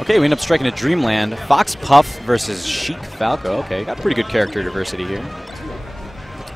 Okay, we end up striking a Dreamland. Fox Puff versus Sheik Falco. Okay, got pretty good character diversity here.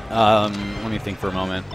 Um, let me think for a moment.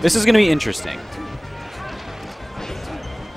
This is going to be interesting.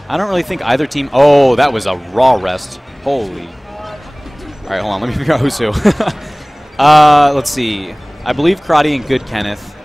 I don't really think either team... Oh, that was a raw rest. Holy. All right, hold on. Let me figure out who's who. uh, let's see. I believe Kradi and Good Kenneth.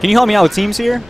Can you help me out with teams here?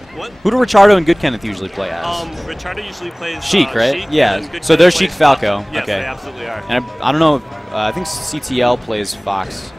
Who do Ricciardo and Good Kenneth usually play as? Um, Ricciardo usually plays Sheik, uh, right? Sheik, Yeah, so they're Sheik Falco. Yes, Okay. they absolutely are. And I, I don't know. Uh, I think CTL plays Fox.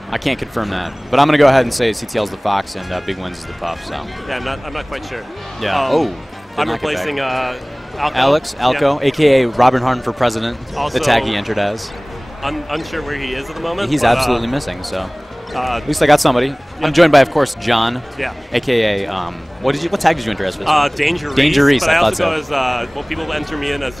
I can't confirm that, but I'm gonna go ahead and say CTL's the Fox and uh, Big Wenz is the Puff. So Yeah, I'm not. I'm not quite sure. yeah. Um, oh, I'm replacing uh, Alco. Alex Alco, aka Robin Harn for president. Also- the tag he entered as. Yeah. Un- unsure where he is at the moment. He's but, absolutely Uh, missing. So uh, at least I got somebody. I'm joined by, of course, John, yeah. aka um, what did you? What tag did you enter as? Uh? Dangereese. Danger Reese, But I I, thought also so. go as uh, well. People enter me in as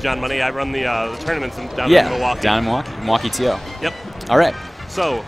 John Money. I run the, uh, the tournaments in, down yeah, in Milwaukee. down in Milwaukee, Milwaukee TO. Yep. All right. So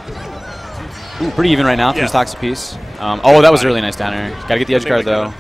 Ooh, pretty even right now. Three Yeah. stocks apiece. Um, oh, that was really nice down air. Got to get the edge guard though.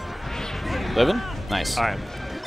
Living? Nice. all right.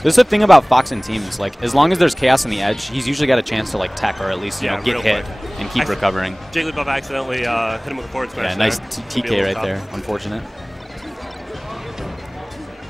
This is the thing about Fox and teams. Like, as long as there's chaos on the edge, he's usually got a chance to like tech or at least you Yeah, know get hit quick. and keep I- recovering. Jigglypuff accidentally uh, hit him with a forward smash. Yeah, nice there. t- Could be a TK right there. Unfortunate.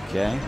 Okay.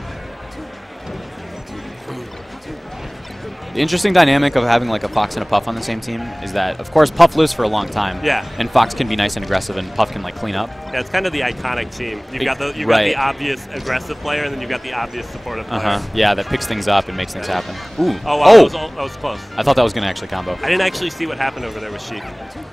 The interesting dynamic of having like a Fox and a Puff on the same team is that, of course, Puff lives for a long time. Yeah. And Fox can be nice and aggressive, and Puff can like clean up. Yeah, it's kind of the iconic team. You've got the you've right. got the obvious aggressive player, and then you've got the obvious supportive Uh huh. Yeah, that picks things up and makes things happen. Ooh. Oh wow, oh. That, was all, that was close. I thought that was gonna actually combo. I didn't actually see what happened over there with Sheik.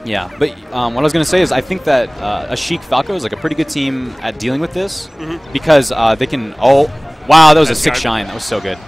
Yeah, but um, what I was going to say is I think that uh, a Sheik Falco is like a pretty good team at dealing with this because uh, they can. Oh, wow, that was a That's six guard. shine. That was so good.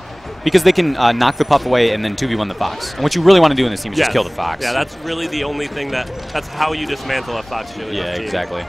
Because they can uh, knock the puff away and then 2v1 the fox. And what you really want to do in this team is just kill the fox. Yeah, that's really the only thing that that's how you dismantle a Fox Jigglypuff yeah, exactly.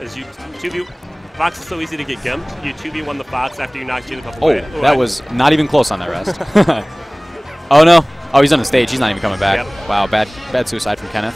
Is you two v Fox is so easy to get gimped. You two v one the Fox after you knock Jigglypuff Oh, away. Oh, that was not even close on that rest. oh no! Oh, he's on the stage. He's not even coming back. Yep. Wow, bad, bad suicide from Kenneth.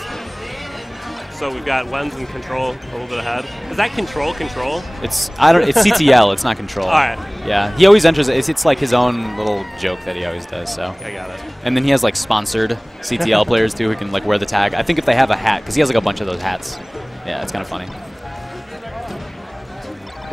So we've got Lens and Control a little bit ahead. Is that Control Control? It's I don't. It's CTL. It's not control. All right. Yeah, he always enters. It's, it's like his own little joke that he always does. So. I got it. And then he has like sponsored CTL players too who can like wear the tag. I think if they have a hat, because he has like a bunch of those hats. Yeah, it's kind of funny.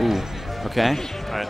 Ooh. Okay. All right.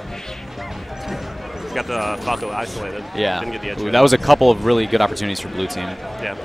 Got the Falco isolated. Yeah. Didn't get the edge. Ooh, that was a couple of really good opportunities for blue team. Yeah.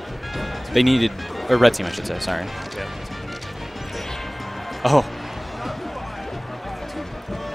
They needed, or red team, I should say. Sorry. Yeah. Oh.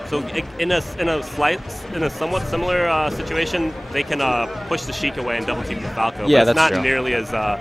So in a in a slight in a somewhat similar uh, situation, they can uh, push the Sheik away and double team the Falco. Yeah, but it's that's not true. nearly as uh,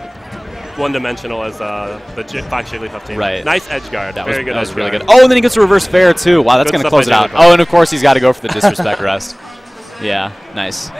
one-dimensional as uh, the J- Fox Jigglypuff team. Right. Nice edge guard. That was, good. that was really guard. good. Oh, and then he gets a reverse fair too. Wow, that's Good to close it out. Oh, and of course he's got to go for the disrespect rest. Yeah, nice.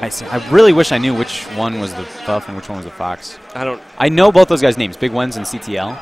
I see. I really wish I knew which one was the Puff and which one was the Fox. I don't. I know both those guys' names, Big Wenz and CTL.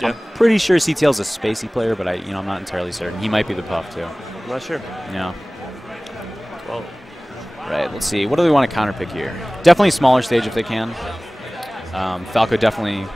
Yeah. I'm pretty sure CTL's a spacey player, but I, you know, I'm not entirely certain. He might be the Puff too. I'm not sure. Yeah. Well, Right. Let's see. What do we want to counterpick here? Definitely smaller stage if they can. Um, Falco definitely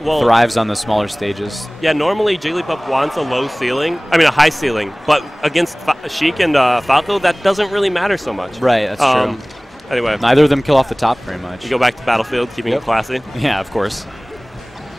well, thrives on the smaller stages. yeah. Normally Jigglypuff wants a low ceiling. I mean a high ceiling, but against Fa- Sheik and uh, Falco, that doesn't really matter so much. Right. That's Um, true. Anyway, Neither of them kill off the top very much. you go back to Battlefield, keeping Yep. it classy. Yeah, of course.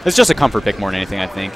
It's just a comfort pick more than anything, I think.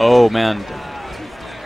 Oh man,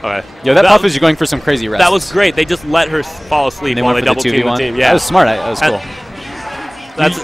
Okay. yo, that, puff is going for some crazy rest. That was great. They just let her fall asleep They while they for the double team the 2v1. team. Yeah, that was smart. I, that was cool. that's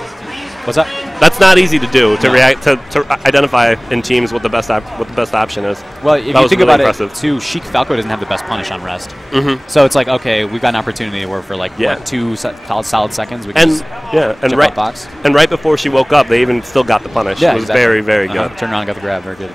What's that? That's not easy to do to No. react to, to identify in teams what the best what the best option is. Well, if That you think really about impressive. it, too, Sheik Falco doesn't have the best punish on rest. Mm-hmm. So it's like, okay, we've got an opportunity where for like Yeah. what, two solid, solid seconds we can And just yeah, and right box. and right before she woke up, they even still got the punish. Yeah, it was exactly. very very Uh-huh. good. Turned around, and got the grab. Very good.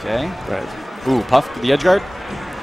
Okay. Right. Ooh, Puff, the edge guard.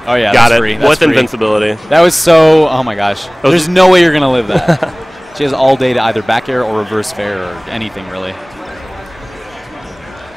Oh yeah, got it free. That's with free. invincibility. That was so. Oh my gosh. There's no way you're gonna live that. she has all day to either back air or reverse fair or anything really.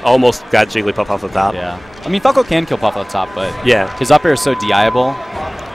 Almost got Jigglypuff off the top. Yeah. I mean, Falco can kill Puff off the top, but Yeah. his up air is so diable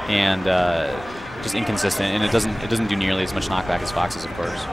and uh, just inconsistent, and it doesn't it doesn't do nearly as much knockback as Fox's, of course.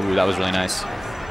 Ooh, that was really nice.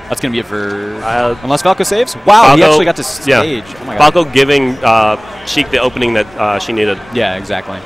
That's gonna be it for Uh, unless Falco saves. Wow, he Falco- actually got to yeah. stage. Oh my god. Falco giving uh, Sheik the opening that uh, she needed. Yeah, exactly.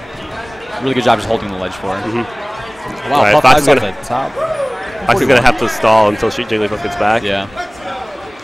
Really good job just holding the ledge for her. Mm-hmm. Wow, All right, Puff Fox is gonna- off the top. Fox is going to have to stall until Sheik Jigglypuff gets back. Yeah.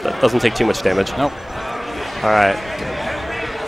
That doesn't take too much damage. Nope. All right.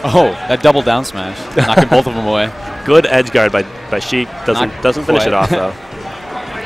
Oh, that double down smash, knocking both of them away. Good edge guard by, by Sheik. Doesn't, Not doesn't finish it off, though.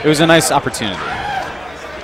It was a nice opportunity.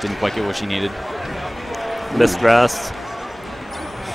Didn't quite get what she needed. Missed hmm. rest.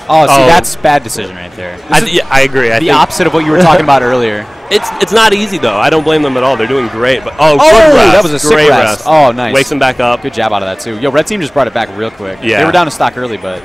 Oh, see, Oh. that's bad decision right there. I, This yeah, I agree. I the think opposite of what you were talking about earlier. It's it's not easy though. I don't blame them at all. They're doing great. But oh, Oh, good rest. that was a sick great rest. Oh, nice. Wakes him back up. Good job out of that too. Yo, red team just brought it back real quick. Yeah. They were down to stock early, but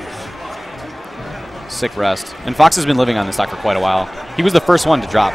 sick rest. And Fox has been living on this stock for quite a while. He was the first one to drop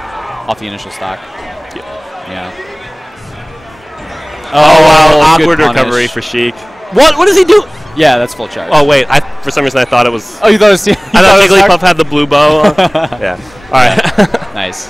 off the initial stock. Yeah. Oh, oh, wow! good Awkward recovery for Sheik. What? What does he do? Yeah, that's full charge. Oh wait, I for some reason I thought it was. Oh, you thought it was, you I thought was Jigglypuff had the blue bow. yeah. All right. Nice.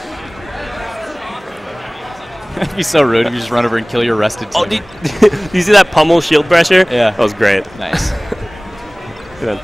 It'd be so rude if you just run over and kill your rested team. oh, did, did you see that pummel shield pressure? Yeah. That was great. nice. Good.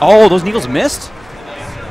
Oh, those needles missed?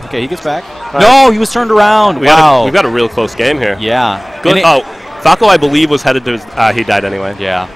Okay, he gets back. No, he was turned around. We wow. got a, we've got a real close game here. yeah. Good. Oh, Falco, I believe, was headed to. His, uh, he died anyway. Yeah.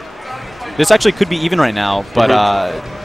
This actually could be even right now, but Mhm. uh,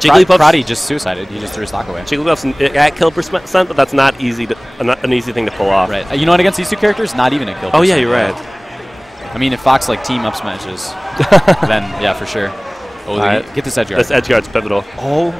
Jigglypuff. Kradi just suicided. He just threw his stock away. Jigglypuff's n- at kill percent, but that's not easy. To, uh, an easy thing to pull off. Right. Uh, you know what? Against these two characters, not even a kill. Oh yeah, you're right. I mean, if Fox like team up smashes, then yeah, for sure. Oh, get, this edge guard. This edge guard's pivotal. oh.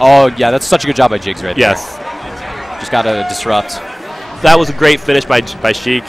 Oh yeah, that's such a good job by Jigs right there. Yes. there. Just gotta disrupt. That was a great finish by by Sheik.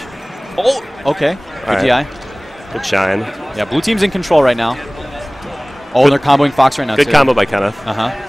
Oh. Okay. Good Alright. DI. Good shine. Yeah, blue team's in control right now. Oh, they're comboing Fox right now Good too. combo by Kenneth. Uh huh.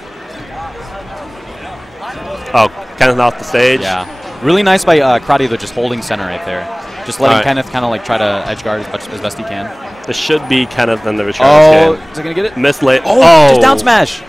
Oh, Kenneth off the stage. Yeah. Really nice by uh, Kradi though, just holding center right there. Just letting Alright. Kenneth kind of like try to edge guard as much as best he can. This should be Kenneth in the return Oh, game. is it gonna get it? Miss late. Oh, just down smash.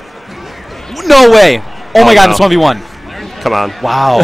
No way. Oh, Oh, my god, no. it's 1v1. Come on. Wow.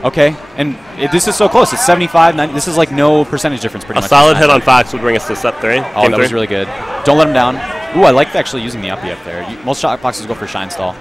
okay. And it, this is so close. It's 75, 90. This is like no percentage difference pretty A much. A solid hit on. Fox would bring us to set three. Oh, that three. was really good. Don't let him down. Ooh, I like actually using the uppy up there. You, most shot boxes go for shine stall.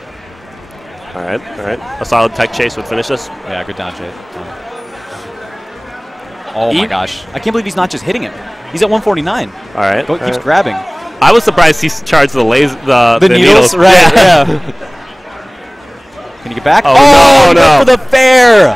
All right, all right. A solid tech chase would finish this. Yeah, good down shade. Oh my gosh. I can't believe he's not just hitting him. He's at 149. All right. Go, all keeps right. grabbing. I was surprised he charged the laser, the, The, needles, right? Yeah. Can you get back? Oh, no, he no. for the fair.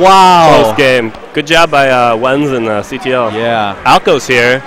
Wow. Close game. Good job by uh, Wenz and uh, CTL. Yeah. Alco's here,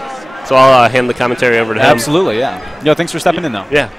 so I'll uh, hand the commentary over to him. Absolutely, yeah. Yo, thanks for stepping in, though. Yeah.